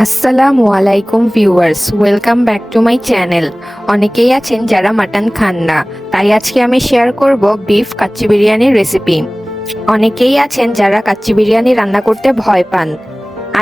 আসসালামু আলাইকুম viewers, welcome back to my channel. অনেকেই আছেন যারা মাটন খান না, তাই আজকে আমি শেয়ার করব বিফ কাচ্চি বিরিয়ানির রেসিপি অনেকেই আছেন যারা কাচ্চি বিরিয়ানি রান্না করতে ভয় পান।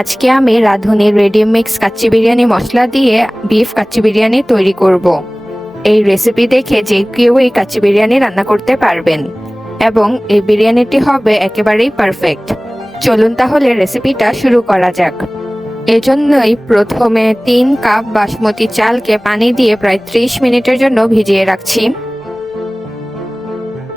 আজকে আমি রাঁধুনির রেডি মিক্স কাচ্চি বিরিয়ানি মশলা দিয়ে বিফ কাচ্চি বিরিয়ানি তৈরি করব। এই রেসিপি দেখে যে কেউ এই কাচ্চি বিরিয়ানি রান্না করতে পারবেন, এবং এই বিরিয়ানিটি হবে একেবারেই পারফেক্ট চলুন তাহলে রেসিপিটা শুরু করা যাক। এজন্যই প্রথমে তিন কাপ বাসমতি চালকে পানি দিয়ে প্রায় ত্রিশ মিনিটের জন্য ভিজিয়ে রাখছি।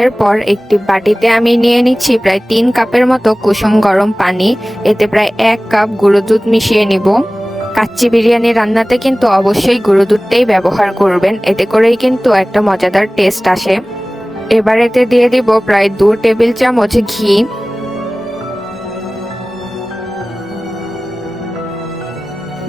এরপর একটি বাটিতে আমি নিয়ে নিচ্ছি প্রায় তিন কাপের মতো কুসুম গরম পানি। এতে প্রায় এক কাপ গুঁড়ো দুধ মিশিয়ে নিব। কাচ্চি বিরিয়ানি রান্নাতে কিন্তু অবশ্যই গুঁড়ো দুধটাই ব্যবহার করবেন। এতে করেই কিন্তু একটা মজাদার টেস্ট আসে। এবার এতে দিয়ে দিব প্রায় দু টেবিল চামচ ঘি।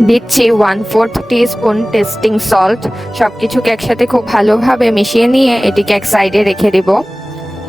দিচ্ছি one fourth spoon testing salt সব সবকিছুকে একসাথে খুব ভালোভাবে মিশিয়ে নিয়ে এটিকে এক সাইডে রেখে দিব।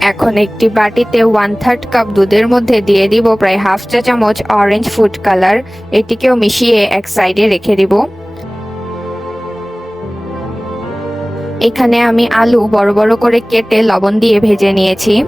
এখন একটি বাটিতে ওয়ান থার্ড কাপ দুধের মধ্যে দিয়ে দিব প্রায় হাফ চা চামচ অরেঞ্জ ফুড কালার এটিকেও মিশিয়ে এক সাইডে রেখে দিব। এখানে আমি আলু বড় বড় করে কেটে লবণ দিয়ে ভেজে নিয়েছি।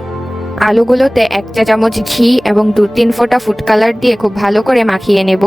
আলুগুলোতে এক চা চামচ ঘি এবং দু তিন ফোঁটা ফুড কালার দিয়ে খুব ভালো করে মাখিয়ে নেব।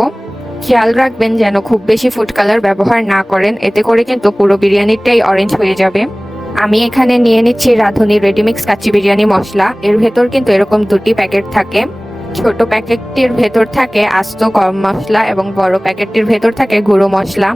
খেয়াল রাখবেন যেন খুব বেশি ফুড কালার ব্যবহার না করেন। এতে করে কিন্তু পুরো বিরিয়ানিটাই অরেঞ্জ হয়ে যাবে। আমি এখানে নিয়ে নিচ্ছি রাঁধুনি রেডিমিক্স কাচ্চি বিরিয়ানি মশলা। এর ভেতর কিন্তু এরকম দুটি প্যাকেট থাকে। ছোট প্যাকেটটির ভেতর থাকে আস্ত গরম মশলা এবং বড় প্যাকেটটির ভেতর থাকে গুঁড়ো মশলা।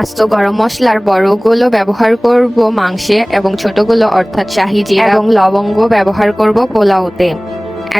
আস্ত গরম মশলার বড়গুলো ব্যবহার করব মাংসে এবং ছোটগুলো অর্থাৎ শাহি জিরা এবং লবঙ্গ ব্যবহার করব পোলাওতে।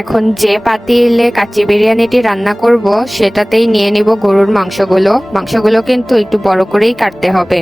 এখন যে পাতিলে কাচ্চি বিরিয়ানিটি রান্না করব, সেটাতেই নিয়ে নিব গরুর মাংসগুলো। মাংসগুলো কিন্তু একটু বড় করেই কাটতে হবে।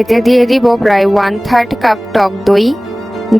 এতে দিয়ে দিব প্রায় ওয়ান থার্ড কাপ টক দই।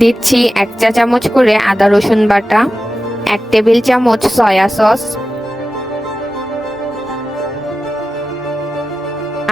দিচ্ছি এক চা চামচ করে আদা রসুন বাটা, এক টেবিল চামচ সয়া সস।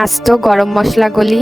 আস্ত গরম মশলাগুলি।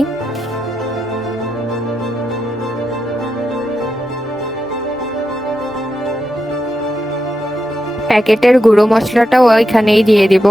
প্যাকেটের গুঁড়ো মশলাটাও এখানেই দিয়ে দিব।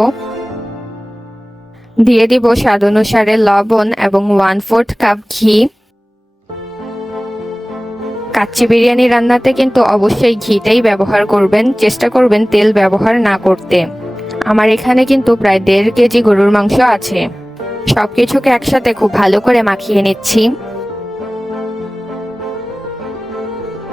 দিয়ে দিব স্বাদ অনুসারে লবণ এবং ওয়ান ফোর্থ কাপ ঘি। কাচ্চি বিরিয়ানি রান্নাতে কিন্তু অবশ্যই ঘিটাই ব্যবহার করবেন, চেষ্টা করবেন তেল ব্যবহার না করতে। আমার এখানে কিন্তু প্রায় দেড় কেজি গরুর মাংস আছে। সবকিছুকে একসাথে খুব ভালো করে মাখিয়ে নিচ্ছি।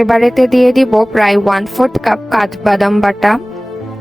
এবারেতে দিয়ে দিব প্রায় ওয়ান ফোর্থ কাপ কাঠবাদাম বাটা।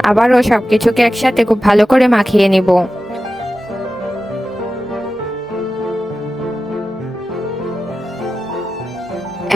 আবারও সব কিছুকে একসাথে খুব ভালো করে মাখিয়ে নিব।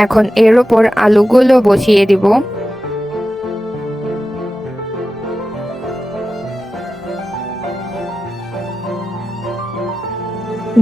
এখন এর ওপর আলুগুলো বসিয়ে দিব।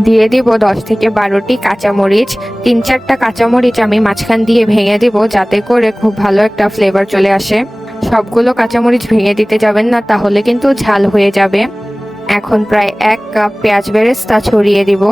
দিয়ে দিব দশ থেকে বারোটি কাঁচামরিচ। তিন চারটা কাঁচামরিচ আমি মাঝখান দিয়ে ভেঙে দিব যাতে করে খুব ভালো একটা ফ্লেভার চলে আসে। সবগুলো কাঁচামরিচ ভেঙে দিতে যাবেন না, তাহলে কিন্তু ঝাল হয়ে যাবে। এখন প্রায় এক কাপ পেঁয়াজ বেরেস্তা ছড়িয়ে দিব।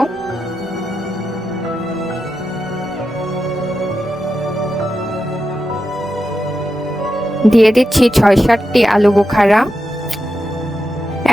দিয়ে দিচ্ছি ছয় সাতটি আলু বোখারা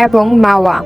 এবং মাওয়া।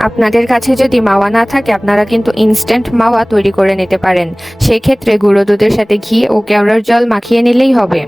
আপনাদের কাছে যদি মাওয়া না থাকে, আপনারা কিন্তু ইনস্ট্যান্ট মাওয়া তৈরি করে নিতে পারেন। সেই ক্ষেত্রে গুঁড়ো দুধের সাথে ঘি ও কেওড়ার জল মাখিয়ে নিলেই হবে।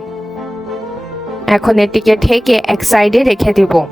এখন এটিকে ঢেকে এক সাইডে রেখে দেব।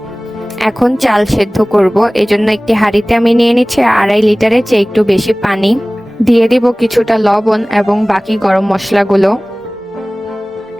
এখন চাল সেদ্ধ করব। এজন্য একটি হাঁড়িতে আমি নিয়ে নিচ্ছি আড়াই লিটারের চেয়ে একটু বেশি পানি। দিয়ে দিব কিছুটা লবণ এবং বাকি গরম মশলাগুলো।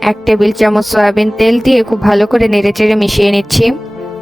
এক টেবিল চামচ সয়াবিন তেল দিয়ে খুব ভালো করে নেড়েচেড়ে মিশিয়ে নিচ্ছি।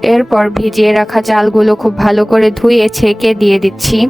এরপর ভিজিয়ে রাখা চালগুলো খুব ভালো করে ধুয়ে ছেঁকে দিয়ে দিচ্ছি।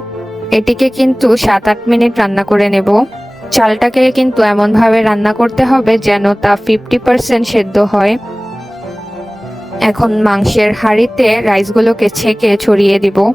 এটিকে কিন্তু সাত আট মিনিট রান্না করে নেব। চালটাকে কিন্তু এমনভাবে রান্না করতে হবে যেন তা ফিফটি পারসেন্ট সেদ্ধ হয়। এখন মাংসের হাঁড়িতে রাইসগুলোকে ছেঁকে ছড়িয়ে দিব।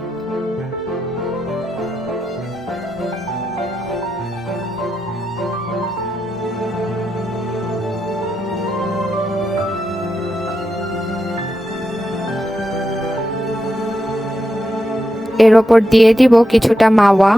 এর ওপর দিয়ে দিব কিছুটা মাওয়া।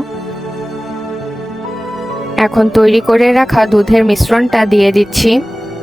এখন তৈরি করে রাখা দুধের মিশ্রণটা দিয়ে দিচ্ছি।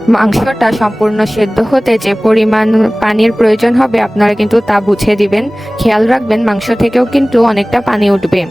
মাংসটা সম্পূর্ণ সেদ্ধ হতে যে পরিমাণ পানির প্রয়োজন হবে আপনারা কিন্তু তা বুঝে দিবেন। খেয়াল রাখবেন, মাংস থেকেও কিন্তু অনেকটা পানি উঠবে।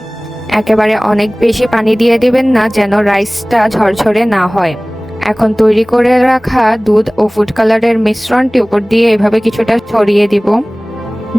একেবারে অনেক বেশি পানি দিয়ে দিবেন না যেন রাইসটা ঝরঝরে না হয়। এখন তৈরি করে রাখা দুধ ও ফুড কালারের মিশ্রণটি উপর দিয়ে এভাবে কিছুটা ছড়িয়ে দিব।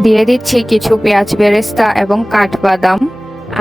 দিয়ে দিচ্ছি কিছু পেঁয়াজ বেরেস্তা এবং কাঠবাদাম।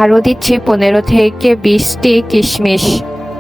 আরও দিচ্ছি পনেরো থেকে বিশটি কিশমিশ।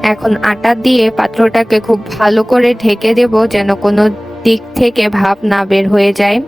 এখন আটা দিয়ে পাত্রটাকে খুব ভালো করে ঢেকে দেব যেন কোনো দিক থেকে ভাব না বের হয়ে যায়।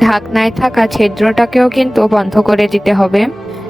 ঢাকনায় থাকা ছিদ্রটাকেও কিন্তু বন্ধ করে দিতে হবে।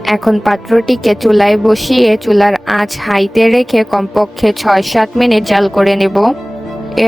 এখন পাত্রটিকে চুলায় বসিয়ে চুলার আঁচ হাইতে রেখে কমপক্ষে ছয় সাত মিনিট জাল করে নেব।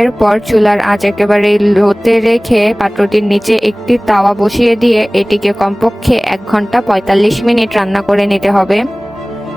এরপর চুলার আঁচ একেবারে লোতে রেখে পাত্রটির নিচে একটি তাওয়া বসিয়ে দিয়ে এটিকে কমপক্ষে এক ঘণ্টা পঁয়তাল্লিশ মিনিট রান্না করে নিতে হবে।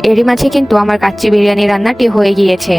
এরই মাঝে কিন্তু আমার কাচ্চি বিরিয়ানি রান্নাটি হয়ে গিয়েছে।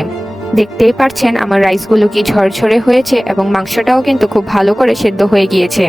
দেখতেই পারছেন আমার রাইসগুলো কি ঝরঝরে হয়েছে এবং মাংসটাও কিন্তু খুব ভালো করে সেদ্ধ হয়ে গিয়েছে।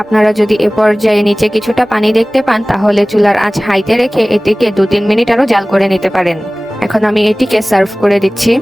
আপনারা যদি এ পর্যায়ে নিচে কিছুটা পানি দেখতে পান, তাহলে চুলার আঁচ হাইতে রেখে এটিকে দু তিন মিনিট আরও জাল করে নিতে পারেন। এখন আমি এটিকে সার্ভ করে দিচ্ছি।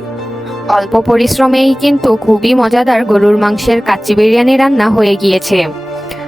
অল্প পরিশ্রমেই কিন্তু খুবই মজাদার গরুর মাংসের কাচ্চি বিরিয়ানি রান্না হয়ে গিয়েছে।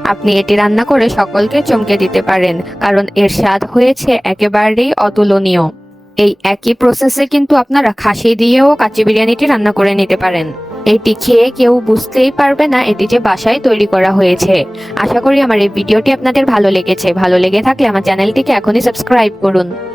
আপনি এটি রান্না করে সকলকে চমকে দিতে পারেন, কারণ এর স্বাদ হয়েছে একেবারেই অতুলনীয়। এই একই প্রসেসে কিন্তু আপনারা খাসি দিয়েও কাচ্চি বিরিয়ানিটি রান্না করে নিতে পারেন। এটি খেয়ে কেউ বুঝতেই পারবে না এটি যে বাসায় তৈরি করা হয়েছে। আশা করি আমার এই ভিডিওটি আপনাদের ভালো লেগেছে। ভালো লেগে থাকলে আমার চ্যানেলটিকে এখনই সাবস্ক্রাইব করুন।